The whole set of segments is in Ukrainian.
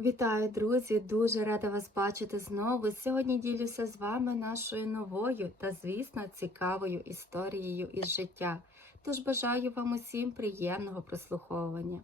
Вітаю, друзі! Дуже рада вас бачити знову. Сьогодні ділюся з вами нашою новою та, звісно, цікавою історією із життя. Тож бажаю вам усім приємного прослуховування.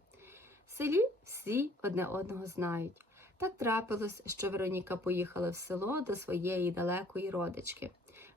В селі всі одне одного знають. Так трапилось, що Вероніка поїхала в село до своєї далекої родички.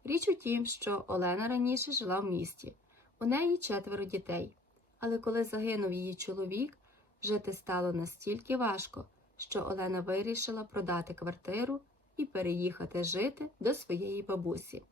Річ у тім, що Олена раніше жила в місті. У неї четверо дітей. Але коли загинув її чоловік, жити стало настільки важко що Олена вирішила продати квартиру і переїхати жити до своєї бабусі.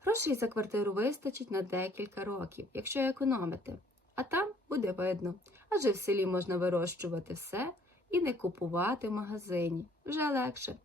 Грошей за квартиру вистачить на декілька років, якщо економити, а там буде видно, адже в селі можна вирощувати все і не купувати в магазині. Вже легше.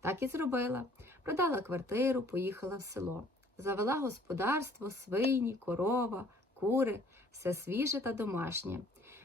Так і зробила. Продала квартиру, поїхала в село. Завела господарство, свині, корова, кури, все свіже та домашнє.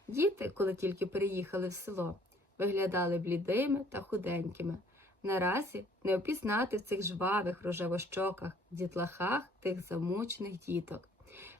Діти, коли тільки переїхали в село, виглядали блідими та худенькими. Наразі не впізнати в цих жвавих рожевощоках, дітлахах тих замучених діток.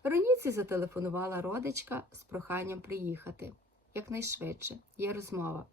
Вероніці зателефонувала родичка з проханням приїхати. Якнайшвидше є розмова.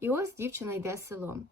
І ось дівчина йде селом.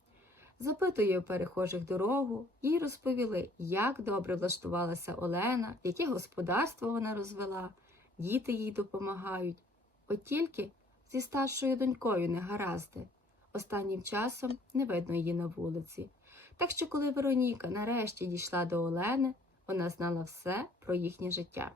Запитує у перехожих дорогу, їй розповіли, як добре влаштувалася Олена, яке господарство вона розвела, діти їй допомагають. От тільки зі старшою донькою не гаразди. Останнім часом не видно її на вулиці. Так що, коли Вероніка нарешті дійшла до Олени, вона знала все про їхнє життя.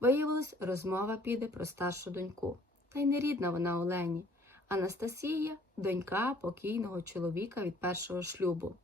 Виявилось, розмова піде про старшу доньку. Та й не рідна вона Олені. Анастасія донька покійного чоловіка від першого шлюбу.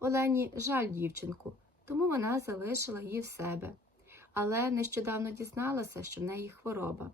Олені жаль дівчинку, тому вона залишила її в себе. Але нещодавно дізналася, що в неї хвороба.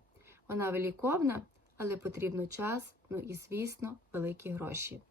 Вона виліковна, але потрібно час, ну і, звісно, великі гроші.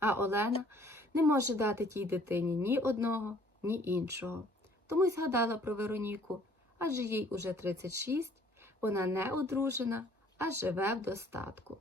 А Олена не може дати тій дитині ні одного, ні іншого. Тому й згадала про Вероніку, адже їй уже 36, вона не одружена, а живе в достатку.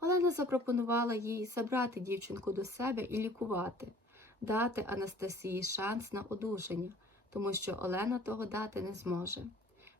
Олена запропонувала їй забрати дівчинку до себе і лікувати, дати Анастасії шанс на одужання, тому що Олена того дати не зможе.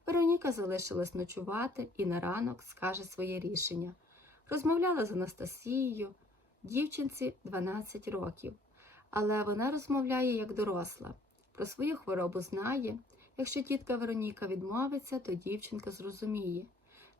Вероніка залишилась ночувати і на ранок скаже своє рішення. Розмовляла з Анастасією, дівчинці 12 років, але вона розмовляє як доросла. Про свою хворобу знає. Якщо тітка Вероніка відмовиться, то дівчинка зрозуміє.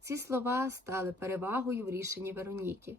Ці слова стали перевагою в рішенні Вероніки.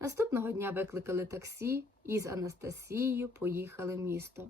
Наступного дня викликали таксі і з Анастасією поїхали в місто.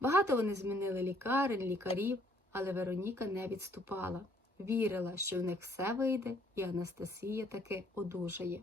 Багато вони змінили лікарень, лікарів, але Вероніка не відступала, вірила, що в них все вийде, і Анастасія таки одужає.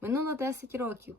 Минуло 10 років.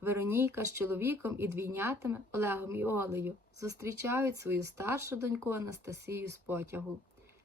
Вероніка з чоловіком і двійнятами Олегом і Олею зустрічають свою старшу доньку Анастасію з потягу.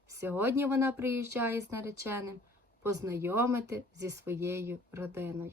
Сьогодні вона приїжджає з нареченим познайомити зі своєю родиною.